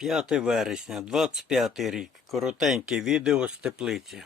5 вересня, 25 рік. Коротеньке відео з теплиці.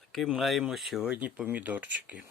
Такі маємо сьогодні помідорчики.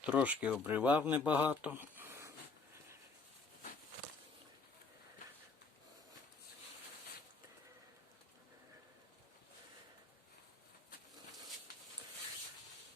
Трошки обривав небагато.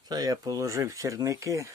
Це я положив сірники,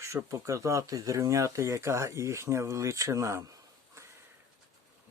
щоб показати, зрівняти, яка їхня величина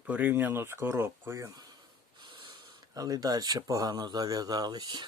порівняно з коробкою. Але далі погано зав'язались.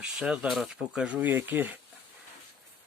Ще зараз покажу, які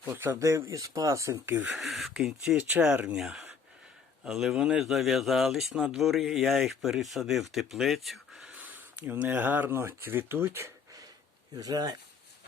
посадив із пасинків в кінці червня. Але вони зав'язались на дворі, я їх пересадив в теплицю. І вони гарно цвітуть. І вже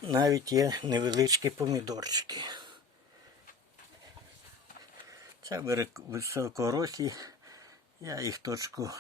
навіть є невеличкі помідорчики. Це високорослі. Я їх точку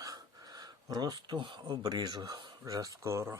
росту обріжу вже скоро.